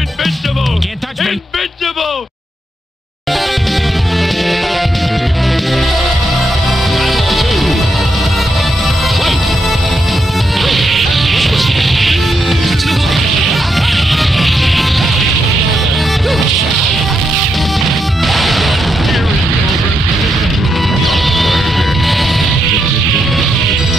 invented.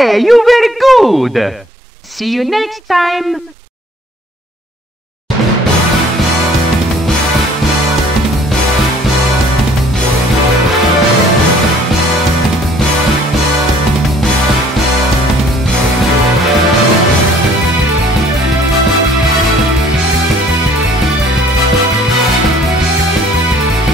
Hey, you very good. See you next time.